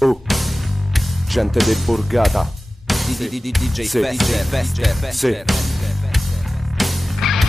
Oh, gente del borgata. DJ. Fester.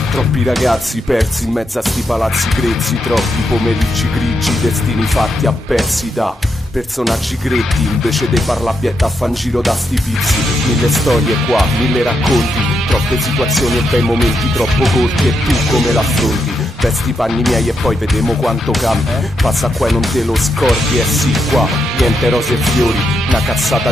Troppi ragazzi persi in mezzo a sti palazzi grezzi, troppi pomeriggi grigi, destini fatti a pezzi da personaggi gretti, invece dei parlabietta a fan giro da sti pizzi. Mille storie qua, mille racconti, troppe situazioni e bei momenti troppo corti e tu come l'affronti? Vesti i panni miei e poi vedremo quanto cambi. Passa qua e non te lo scordi, eh sì qua, niente rose e fiori, una cazzata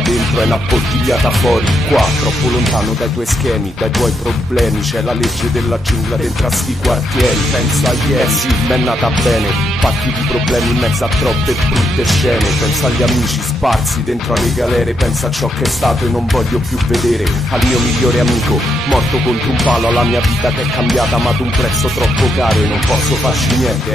dentro e una bottigliata fuori. Qua, troppo lontano dai tuoi schemi, dai tuoi problemi, c'è la legge della giungla dentro a sti quartieri. Pensa a ieri, eh sì, m'è nata bene, pacchi di problemi in mezzo a troppe brutte scene. Pensa agli amici sparsi dentro alle galere, pensa a ciò che è stato e non voglio più vedere. Al mio migliore amico, morto contro un palo, alla mia vita che è cambiata ma ad un prezzo troppo caro e non posso farci niente.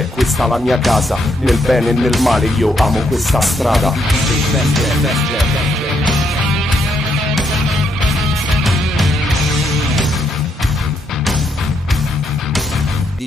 È questa la mia casa, nel bene e nel male io amo questa strada.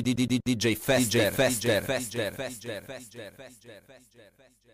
DJ Fester, Fester, Fester. DJ Fester, DJ Fester, Fester, Fester, Fester, Fester, Fester.